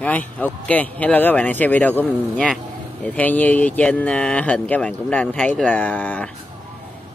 Rồi, ok. Hello các bạn đang xem video của mình nha. Thì theo như trên à, hình các bạn cũng đang thấy là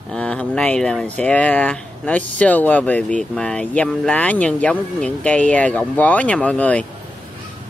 à, hôm nay là mình sẽ nói sơ qua về việc mà dâm lá nhân giống những cây à, gọng vó nha mọi người.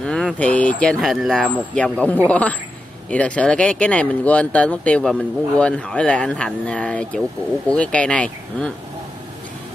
Ừ, thì trên hình là một dòng gọng vó. Thì thật sự là cái cái này mình quên tên mất tiêu và mình cũng quên hỏi là anh Thành à, chủ cũ của cái cây này. Ừ.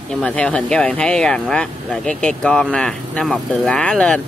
Nhưng mà theo hình các bạn thấy rằng đó là cái cây con nè, nó mọc từ lá lên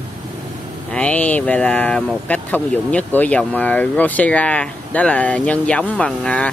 Đấy, vậy là một cách thông dụng nhất của dòng ờ, Rosera. Đó là nhân giống bằng à,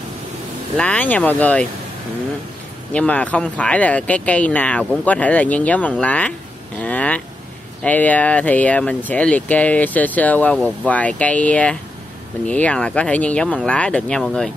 lá nha mọi người. Ừ. nhưng mà không phải là cái cây nào cũng có thể là nhân giống bằng lá. À. đây ờ, thì ờ, mình sẽ liệt kê sơ sơ qua một vài cây mình nghĩ rằng là có thể nhân giống bằng lá được nha mọi người.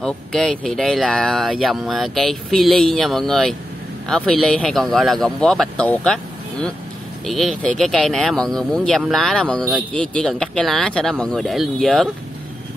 Ok thì đây là dòng cây cây Philly nha mọi người. Ở Philly hay còn gọi là gọng vó bạch tuộc á. Ừ thì cái thì cái cây này mọi người muốn dâm lá đó mọi người chỉ chỉ cần cắt cái lá sau đó mọi người để lên dớn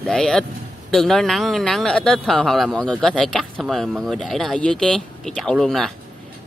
để ít tương đối nắng nắng nó ít ít thôi hoặc là mọi người có thể cắt xong rồi mọi người để nó ở dưới cái cái chậu luôn nè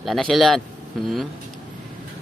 là nó sẽ lên. Ừ.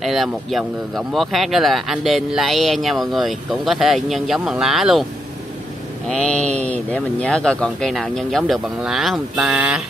đây là một dòng gọng bó khác đó là anden lae nha mọi người cũng có thể là nhân giống bằng lá luôn. Ê, để mình nhớ coi còn cây nào nhân giống được bằng lá không ta?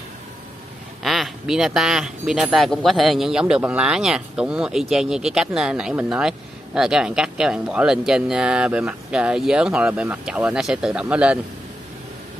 Binata. Binata cũng có thể là nhân giống được bằng lá nha. Cũng y chang như cái cách à, nãy mình nói. Đó là các bạn cắt, các bạn bỏ lên trên à, bề mặt à, dớn hoặc là bề mặt chậu là nó sẽ tự động nó lên.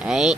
Đấy.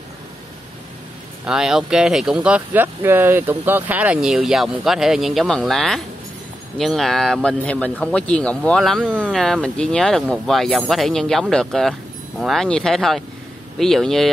Rồi, ok, thì cũng có rất ờ, cũng có khá là nhiều dòng có thể là nhân giống bằng lá. Nhưng mà mình thì mình không có chuyên rộng vó lắm mình chỉ nhớ được một vài dòng có thể nhân giống được ờ, bằng lá như thế thôi. Ví dụ như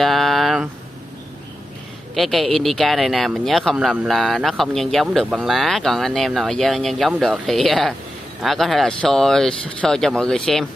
cái cây indica này nè mình nhớ không lầm là nó không nhân giống được bằng lá. Còn anh em nào dân nhân giống được thì à, có thể là show show cho mọi người xem.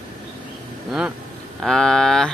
Đó. À,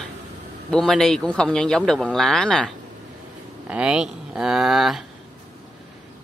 Bumani cũng không nhân giống được bằng lá nè. Đấy à,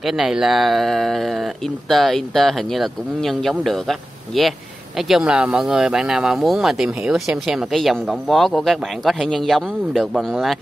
cái này là Inter Inter hình như là cũng nhân giống được á. Yeah. Nói chung là mọi người bạn nào mà muốn mà tìm hiểu xem xem là cái dòng gọng bó của các bạn có thể nhân giống được bằng lá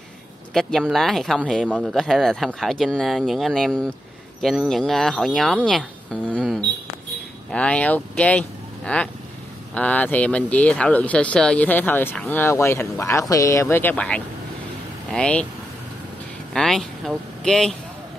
cách dâm lá hay không thì mọi người có thể là tham khảo trên ờ, những anh em trên những ờ, hội nhóm nha. Ừ. rồi ok. Đó. À, thì mình chỉ thảo luận sơ sơ như thế thôi sẵn quay thành quả khoe với các bạn. Đấy. Rồi ok.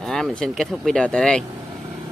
À, mình xin kết thúc video tại đây.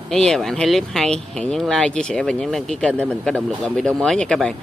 Nếu như bạn thấy clip hay hãy nhấn like chia sẻ và nhấn đăng ký kênh để mình có động lực làm video mới nha các bạn.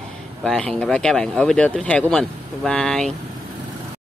Và hẹn gặp lại các bạn ở video tiếp theo của mình. Bye bye.